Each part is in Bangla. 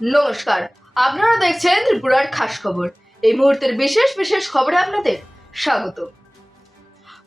নমস্কার। আপনারা দেখছেন ত্রিপুরার খাস খবর। এই মুহূর্তের বিশেষ বিশেষ খবরে আপনাদের স্বাগত।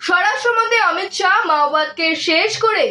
স্বরাষ্ট্রমন্ত্রী অমিত শাহ মাওবাদকে শেষ করে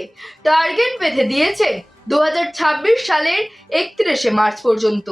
টার্গেট বেঁধে দিয়েছে দু হাজার ছাব্বিশ সালের একত্রিশে মার্চ পর্যন্ত।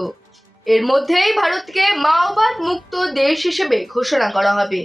এর মধ্যেই ভারতকে মাওবাদ মুক্ত দেশ হিসেবে ঘোষণা করা হবে।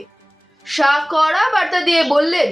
শাহ কড়া বার্তা দিয়ে বললেন,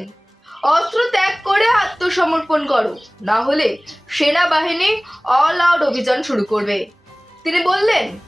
অস্ত্র ত্যাগ করে আত্মসমর্পণ করো, না হলে সেনাবাহিনী অল আউট অভিযান শুরু করবে। তিনি বললেন,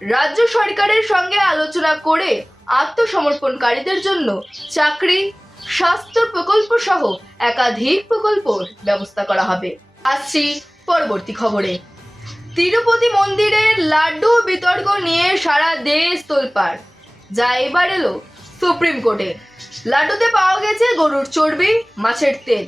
রাজ্য সরকারের সঙ্গে আলোচনা করে আত্মসমর্পণকারীদের জন্য চাকরি, স্বাস্থ্য প্রকল্প সহ একাধিক প্রকল্পর ব্যবস্থা করা হবে। আসছি পরবর্তী খবরে। তিরুপতি মন্দিরের লাড্ডু বিতর্ক নিয়ে সারা দেশ তোলপাড়। যা এবার এলো সুপ্রিম কোর্টে। লাড্ডুতে পাওয়া গেছে গরুর চর্বি, মাছের তেল।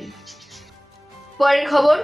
পরের খবর,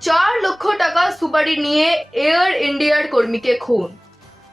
চার লক্ষ টাকা সুপারি নিয়ে এয়ার ইন্ডিয়ার কর্মীকে খুন।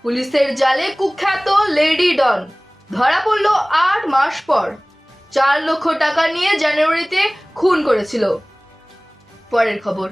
পুলিশের জালে কুখ্যাত লেডি ডন। ধরা পড়ল আট মাস পর। চার লক্ষ টাকা নিয়ে জানুয়ারিতে খুন করেছিল। পরের খবর।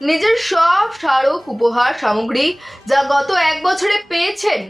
নিজের সব স্মারক উপহার সামগ্রী যা গত এক বছরে পেয়েছেন,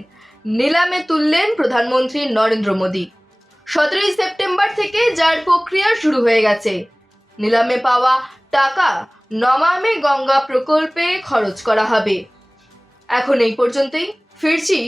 নিলামে তুললেন প্রধানমন্ত্রী নরেন্দ্র মোদী। সতেরোই সেপ্টেম্বর থেকে যার প্রক্রিয়া শুরু হয়ে গেছে। নিলামে পাওয়া টাকা নমামে গঙ্গা প্রকল্পে খরচ করা হবে। এখন এই পর্যন্তই। ফিরছি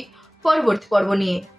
পরবর্তী পর্ব নিয়ে।